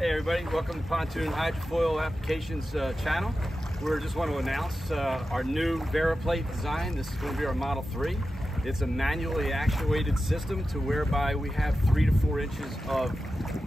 Hey everybody, welcome to Pontoon Hydrofoil Applications uh, channel. We just want to announce uh, our new VARA Plate design. This is going to be our Model 3. It's a manually actuated system to whereby we have three to four inches of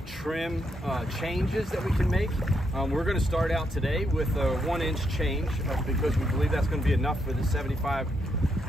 trim uh, changes that we can make. Um, we're going to start out today with a one inch change uh, because we believe that's going to be enough for the 75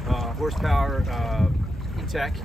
uh, horsepower uh, E-TEC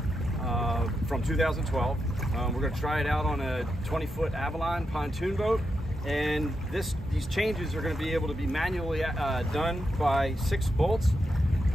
uh, from 2012. Um, we're going to try it out on a 20 foot Avalon pontoon boat. And this these changes are going to be able to be manually uh, done by six bolts.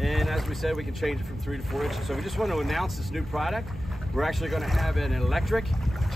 And as we said we can change it from three to four inches. So we just want to announce this new product. We're actually going to have an electric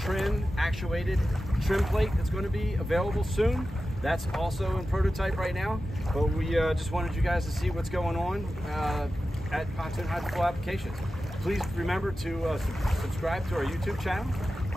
trim actuated trim plate that's going to be available soon. That's also in prototype right now. But we uh, just wanted you guys to see what's going on uh, at pontoon hydrofoil applications please remember to uh, subscribe to our youtube channel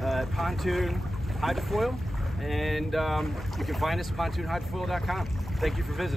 uh, pontoon hydrofoil and um, you can find us at pontoonhydrofoil.com. Thank you for visiting.